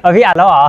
เอาพี่อัดแล้วเหรอ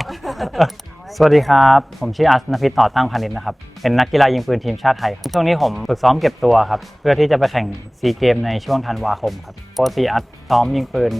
สวัสดีครับ ผมชื่ออัสนพิษต่อตั้งพานิชนะครับ เป็นนักกีฬายิงปืนทีมชาติไทยครับ ช่วงนี้ผมฝึกซ้อมเก็บตัวครับ เพื่อที่จะไปแข่งซีเกมในช่วงธันวาคมครับปกติอัสซ้อมยิงปืน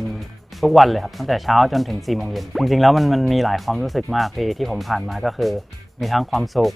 ทุกวันเลยครับ ตั้งแต่เช้าจนถึง4ี่โมงเย็น จริงๆ แล้วมันมันมีหลายความรู้สึกมากพี่ที่ผมผ่านมาก็คือ มีทั้งความสุข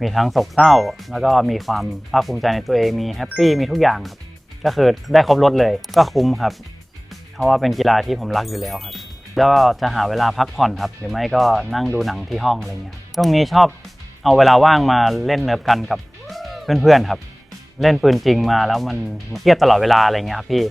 มีทั้งโศกเศร้า แล้วก็มีความภาคภูมิใจในตัวเอง มีแฮปปี้ มีทุกอย่างครับ ก็คือได้ครบรถเลย ก็คุ้มครับ เพราะว่าเป็นกีฬาที่ผมรักอยู่แล้วครับ แล้วก็จะหาเวลาพักผ่อนครับ หรือไม่ก็นั่งดูหนังที่ห้องอะไรเงี้ยช่วงนี้ชอบเอาเวลาว่างมาเล่นเนิร์ฟกันกับเพื่อนๆครับ เล่นปืนจริงมาแล้วมันเครียดตลอดเวลาอะไรเงี้ยครับพี่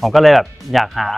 ผมก็เลยแบบอยากหา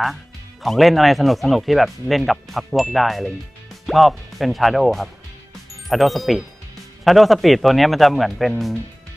ของเล่นอะไรสนุกๆที่แบบเล่นกับพักพวกได้อะไรเงี้ยชอบเป็น Shadow ครับ Shadow Speed Shadow Speed ตัวนี้มันจะเหมือนเป็น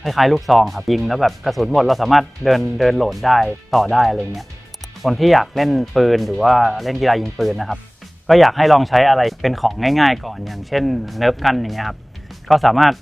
คล้ายๆลูกซองครับยิงแล้วแบบกระสุนหมดเราสามารถเดินเดินโหลดได้ต่อได้อะไรเงี้ย คนที่อยากเล่นปืนหรือว่าเล่นกีฬายิงปืนนะครับ ก็อยากให้ลองใช้อะไรเป็นของง่าย ๆ ก่อนอย่างเช่นเนิร์ฟกันอย่างเงี้ยครับก็สามารถ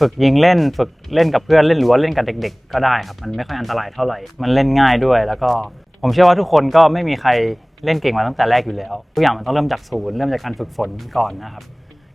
ฝึกยิงเล่นฝึกเล่นกับเพื่อนเล่นหรือว่าเล่นกับเด็ก ๆ ก็ได้ครับมันไม่ค่อยอันตรายเท่าไหร่ มันเล่นง่ายด้วย แล้วก็ผมเชื่อว่าทุกคนก็ไม่มีใครเล่นเก่งมาตั้งแต่แรกอยู่แล้ว ทุกอย่างมันต้องเริ่มจากศูนย์เริ่มจากการฝึกฝนก่อนนะครับ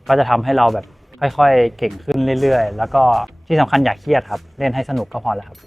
ก็จะทำให้เราแบบค่อยๆ เก่งขึ้นเรื่อยๆ แล้วก็ที่สำคัญอย่าเครียดครับ เล่นให้สนุกก็พอแล้วครับ